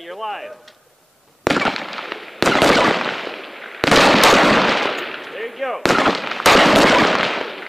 right, you're live. There you go. Keep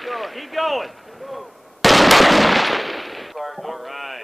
going. Keep going. All right.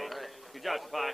Good job, Sapai.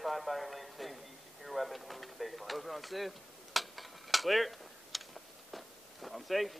Clear. I'm safe.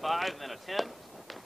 Five and then a ten,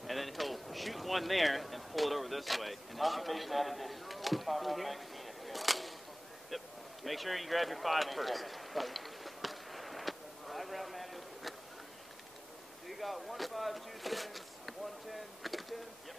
and then he'll shoot one there and pull it over this way, and then shoot. Yep. Make sure you grab your five first. So you got one five, two tens, one ten, two tens. Yep.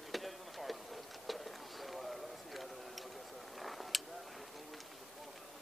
Three tens on the far one. So uh, let's see how those look us up.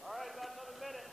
All right, about another minute.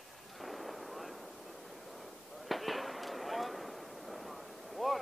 One.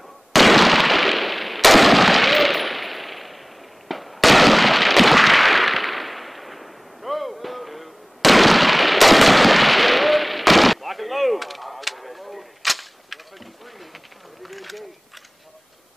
Go. Lock and load.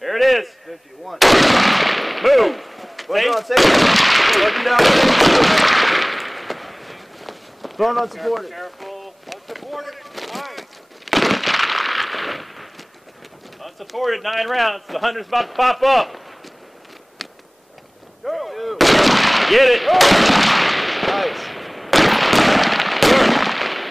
There it is. Fifty-one. Move. Open on Safe. safe. Working down. Throwing unsupported. Careful. Unsupported. Nine. Unsupported, nine rounds. The hunter's about to pop up. Go. Get it. Nice.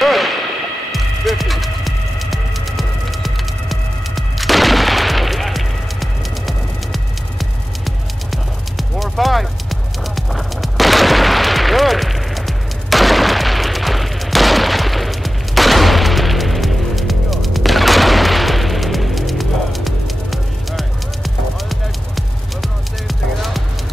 Good.